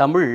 தமிழ்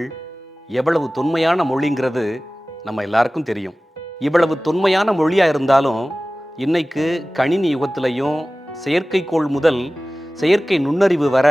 எவ்வளவு தொன்மையான மொழிங்கிறது நம்ம எல்லாருக்கும் தெரியும். இவ்வளவு தொன்மையான மொழியாக இருந்தாலும் இன்னைக்கு கணினி யுகத்திலையும் செயற்கைக்கோள் முதல் செயற்கை நுண்ணறிவு வர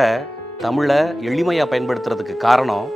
தமிழை எளிமையாக பயன்படுத்துறதுக்கு காரணம்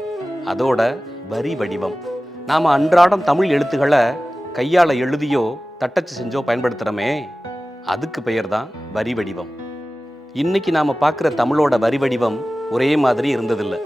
அதோட வரி வடிவம். நாம் அன்றாடம் தமிழ் எழுத்துக்களை கையால் எழுதியோ தட்டச்சு செஞ்சோ பயன்படுத்துகிறோமே அதுக்கு பெயர் தான் வரி வடிவம். இன்னைக்கு நாம் பார்க்குற தமிழோட வரி வடிவம் ஒரே மாதிரி இருந்ததில்லை.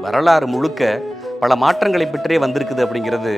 வரலாறு முழுக்க பல மாற்றங்களை பெற்றே வந்திருக்குது அப்படிங்கிறது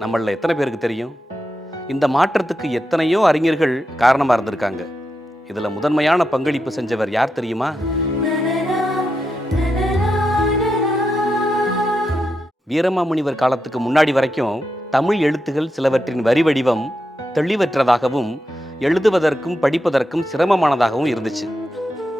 நம்மள எத்தனை பேருக்கு தெரியும்? இந்த மாற்றத்துக்கு எத்தனையோ அறிஞர்கள் காரணமாக இருந்திருக்காங்க. இதில் முதன்மையான பங்களிப்பு செஞ்சவர் யார் தெரியுமா? வீரமாமுனிவர் காலத்துக்கு முன்னாடி வரைக்கும் தமிழ் எழுத்துகள் சிலவற்றின் வரி வடிவம் தெளிவற்றதாகவும் எழுதுவதற்கும் படிப்பதற்கும் சிரமமானதாகவும் இருந்துச்சு.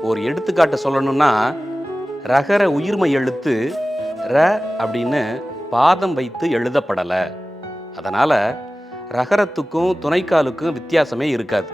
ஒரு எடுத்துக்காட்டு சொல்லணும்னா ரகர உயிர்மை எழுத்து ர அப்படின்னு பாதம் வைத்து எழுதப்படலை. அதனால் ரகரத்துக்கும் துணைக்காலுக்கும் வித்தியாசமே இருக்காது.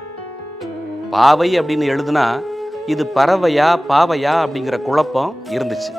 பாவை அப்படின்னு எழுதுனா இது பறவையா பாவையா அப்படிங்கிற குழப்பம் இருந்துச்சு.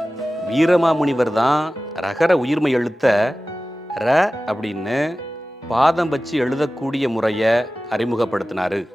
வீரமாமுனிவர் தான் ரகர உயிர்மை எழுத்த ர அப்படின்னு பாதம் வச்சு எழுதக்கூடிய முறையை அறிமுகப்படுத்தினாரு.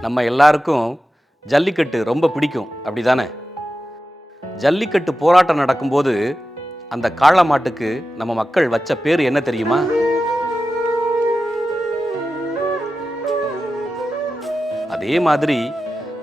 நம்ம எல்லாருக்கும் ஜல்லிக்கட்டு ரொம்ப பிடிக்கும். அப்படிதானே? ஜல்லிக்கட்டு போராட்டம் நடக்கும்போது அந்த காளை மாட்டுக்கு நம்ம மக்கள் வச்ச பேர் என்ன தெரியுமா? அதே மாதிரி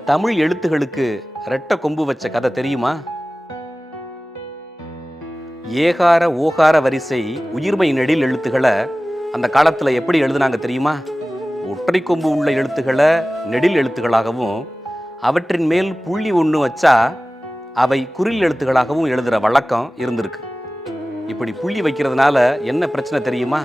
தமிழ் எழுத்துகளுக்கு ரெட்ட கொம்பு வச்ச கதை தெரியுமா? ஏகார ஓகார வரிசை உயிர்மை நெடில் எழுத்துக்களை அந்த காலத்தில் எப்படி எழுதுனாங்க தெரியுமா? ஒற்றை கொம்பு உள்ள எழுத்துக்களை நெடில் எழுத்துக்களாகவும் அவற்றின் மேல் புள்ளி ஒன்று வச்சா அவை குறில் எழுத்துக்களாகவும் எழுதுகிற வழக்கம் இருந்திருக்கு. இப்படி புள்ளி வைக்கிறதுனால என்ன பிரச்சனை தெரியுமா?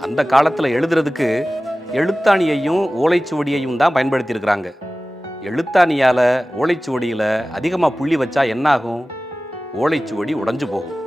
அந்த காலத்தில் எழுதுறதுக்கு எழுத்தாணியையும் ஓலைச்சுவடியையும் தான் பயன்படுத்தியிருக்கிறாங்க. எழுத்தாணியால் ஓலைச்சுவடியில் அதிகமாக புள்ளி வச்சா என்னாகும்? ஓலைச்சுவடி உடஞ்சு போகும்.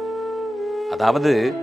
அதாவது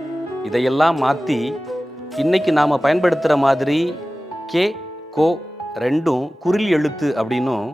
இதையெல்லாம் மாற்றி இன்னைக்கு நாம் பயன்படுத்துகிற மாதிரி கே கோ ரெண்டும் குறில் எழுத்து அப்படின்னும்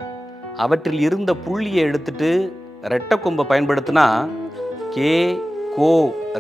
அவற்றில் இருந்த புள்ளியை எடுத்துட்டு ரெட்டை கொம்பை பயன்படுத்தினா கே கோ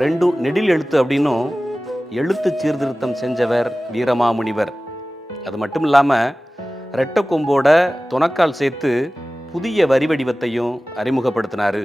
ரெண்டும் நெடில் எழுத்து அப்படின்னும் எழுத்து சீர்திருத்தம் செஞ்சவர் வீரமாமுனிவர். அது மட்டும் இல்லாமல் ரெட்டை கொம்போட துணக்கால் சேர்த்து புதிய வரி வடிவத்தையும் அறிமுகப்படுத்தினாரு.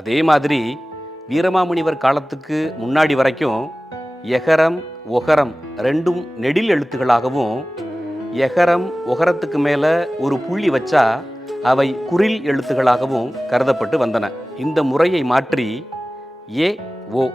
அதே மாதிரி வீரமாமுனிவர் காலத்துக்கு முன்னாடி வரைக்கும் எகரம் ஒகரம் ரெண்டும் நெடில் எழுத்துக்களாகவும் எகரம் ஒகரத்துக்கு மேலே ஒரு புள்ளி வச்சா அவை குறில் எழுத்துக்களாகவும் கருதப்பட்டு வந்தன. இந்த முறையை மாற்றி ஏ ஓ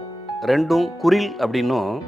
ரெண்டும் குறில் அப்படின்னும்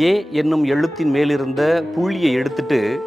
ஏ என்னும் எழுத்தின் மேலிருந்த புள்ளியை எடுத்துட்டு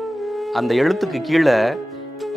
அந்த எழுத்துக்கு கீழே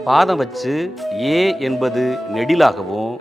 பாதம் வச்சு ஏ என்பது நெடிலாகவும்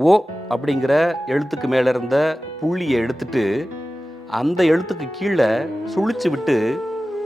ஓ அப்படிங்கிற எழுத்துக்கு மேலே இருந்த புள்ளியை எடுத்துட்டு அந்த எழுத்துக்கு கீழே சுழிச்சு விட்டு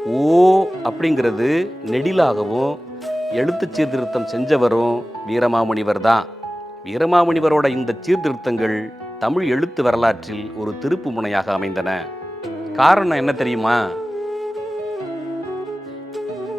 ஓ அப்படிங்கிறது நெடிலாகவும் எழுத்து சீர்திருத்தம் செஞ்சவரும் வீரமாமுனிவர் தான். வீரமாமுனிவரோட இந்த சீர்திருத்தங்கள் தமிழ் எழுத்து வரலாற்றில் ஒரு திருப்பு முனையாக அமைந்தன. காரணம் என்ன தெரியுமா?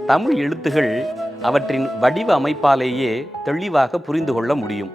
தமிழ் எழுத்துகள் அவற்றின் வடிவ அமைப்பாலேயே தெளிவாக புரிந்து கொள்ள முடியும்.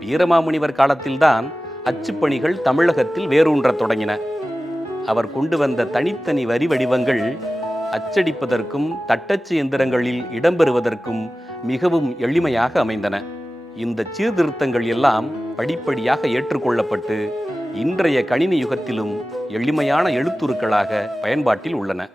வீரமாமுனிவர் காலத்தில்தான் அச்சுப்பணிகள் தமிழகத்தில் வேரூன்றத் தொடங்கின. அவர் கொண்டு வந்த தனித்தனி வரி வடிவங்கள் அச்சடிப்பதற்கும் தட்டச்சு எந்திரங்களில் இடம்பெறுவதற்கும் மிகவும் எளிமையாக அமைந்தன. இந்த சீர்திருத்தங்கள் எல்லாம் படிப்படியாக ஏற்றுக்கொள்ளப்பட்டு இன்றைய கணினி யுகத்திலும் எளிமையான எழுத்துருக்களாக பயன்பாட்டில் உள்ளன.